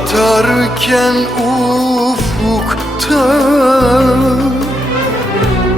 batarken ufukta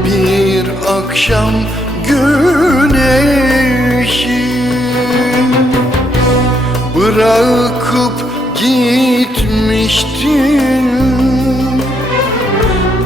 Bir akşam güneşi Bırakıp gitmiştin.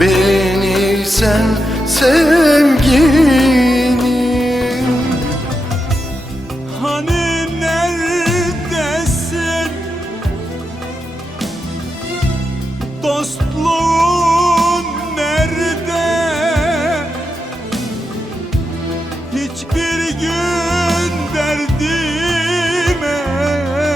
Beni sen sevgilim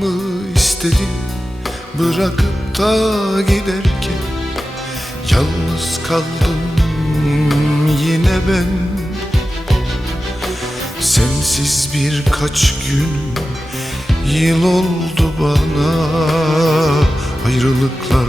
mı istedin? Bırakıp da giderken Yalnız kaldım yine ben. Sensiz birkaç gün yıl oldu bana. Ayrılıklar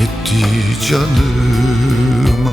yetti canıma.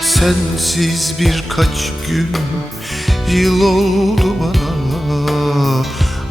Sensiz birkaç gün yıl oldu bana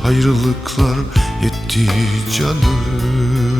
Ayrılıklar yetti canıma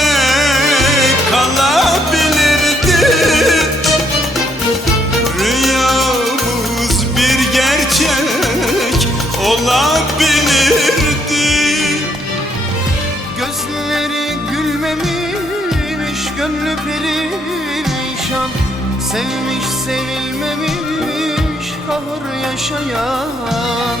Sevmiş sevilmemiş, kahır yaşayan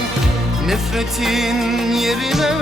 Nefretin yerine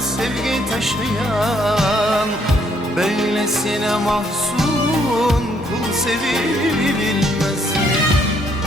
sevgi taşıyan Böylesine mahzun kul sevilmez?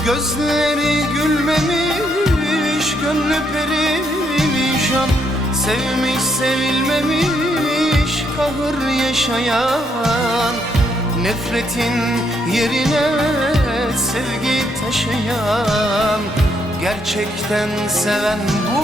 Gözleri gülmemiş, gönlü perişan Sevmiş sevilmemiş, kahır yaşayan Nefretin yerine sevgi taşıyan Gerçekten seven bu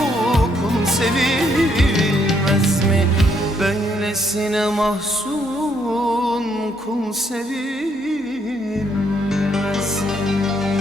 kul sevilmez mi? Böylesine mahzun kul sevilmez mi?